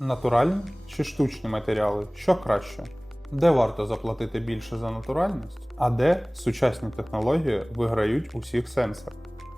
Натуральні чи штучні матеріали? Що краще? Де варто заплатити більше за натуральність, а де сучасні технології виграють у всіх?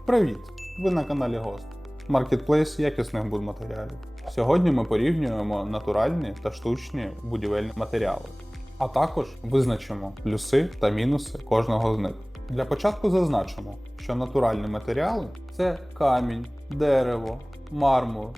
Привіт! Ви на каналі Гост. Маркетплейс якісних будматеріалів. Сьогодні ми порівнюємо натуральні та штучні будівельні матеріали, а також визначимо плюси та мінуси кожного з них. Для початку зазначимо, що натуральні матеріали це камінь, дерево, мармур,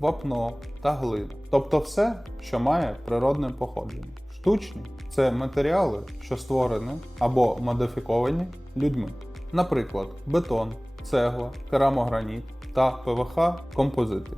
вапно та глина. Тобто все, що має природне походження. Штучні це матеріали, що створені або модифіковані людьми. Наприклад, бетон, цегла, керамограніт та ПВХ композити.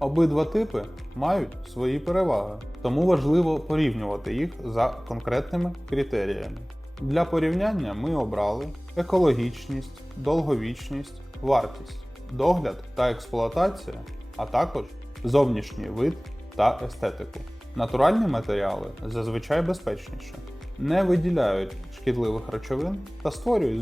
Обидва типи мають свої переваги, тому важливо порівнювати їх за конкретними критеріями. Для порівняння ми обрали екологічність, довговічність, вартість, догляд та експлуатація, а також зовнішній вид та естетику. Натуральні матеріали зазвичай безпечніші, не виділяють шкідливих речовин та створюють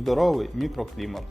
здоровий мікроклімат.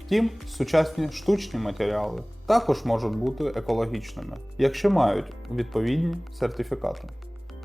Втім, сучасні штучні матеріали також можуть бути екологічними, якщо мають відповідні сертифікати.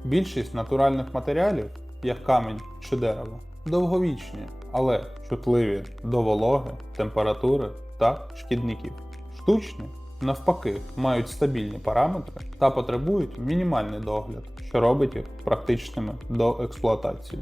Більшість натуральних матеріалів, як камінь чи дерево, довговічні, але чутливі до вологи, температури та шкідників. Штучні, навпаки, мають стабільні параметри та потребують мінімальний догляд, що робить їх практичними до експлуатації.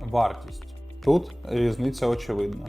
Вартість. Тут різниця очевидна.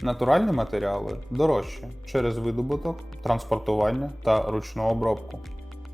Натуральні матеріали дорожчі через видобуток, транспортування та ручну обробку.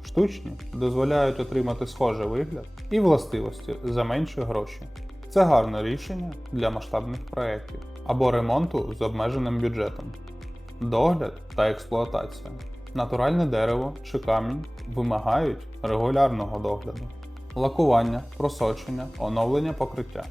Штучні дозволяють отримати схожий вигляд і властивості за менші гроші. Це гарне рішення для масштабних проєктів або ремонту з обмеженим бюджетом. Догляд та експлуатація. Натуральне дерево чи камінь вимагають регулярного догляду, лакування, просочення, оновлення покриття.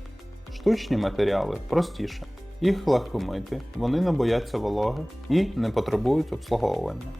Штучні матеріали простіше. Їх легко мити, вони не бояться вологи і не потребують обслуговування.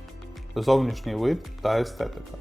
Зовнішній вид та естетика.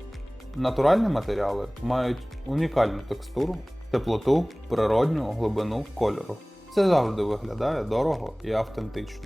Натуральні матеріали мають унікальну текстуру, теплоту, природню глибину кольору. Це завжди виглядає дорого і автентично.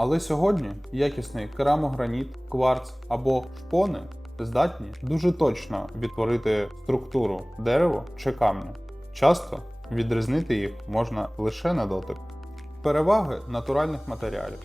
Але сьогодні якісний керамограніт, кварц або шпони здатні дуже точно відтворити структуру дерева чи камня. Часто відрізнити їх можна лише на дотик. Переваги натуральних матеріалів: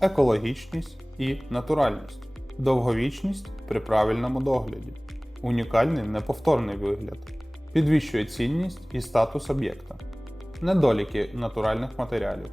екологічність і натуральність, довговічність при правильному догляді, унікальний неповторний вигляд, підвищує цінність і статус об'єкта, недоліки натуральних матеріалів,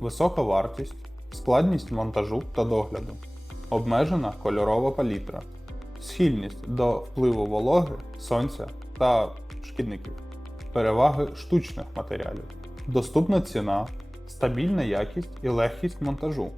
висока вартість, складність монтажу та догляду, обмежена кольорова палітра, схильність до впливу вологи, сонця та шкідників, переваги штучних матеріалів, доступна ціна, стабільна якість і легкість монтажу,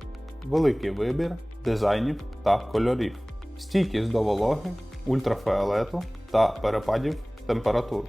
великий вибір дизайнів та кольорів, стійкість до вологи, ультрафіолету та перепадів температур,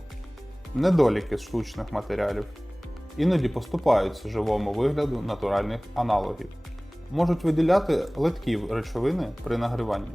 недоліки штучних матеріалів, іноді поступаються живому вигляду натуральних аналогів, можуть виділяти литкі речовини при нагріванні.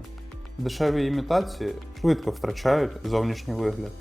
Дешеві імітації швидко втрачають зовнішній вигляд.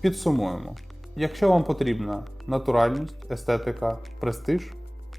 Підсумуємо. Якщо вам потрібна натуральність, естетика, престиж,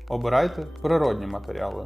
обирайте природні матеріали.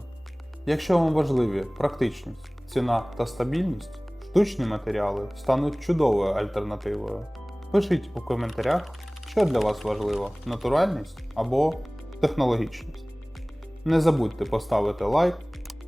Якщо вам важливі практичність, ціна та стабільність, штучні матеріали стануть чудовою альтернативою. Пишіть у коментарях, що для вас важливо натуральність або технологічність. Не забудьте поставити лайк,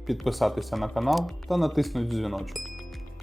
підписатися на канал та натиснути дзвіночок.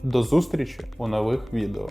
До зустрічі у нових відео.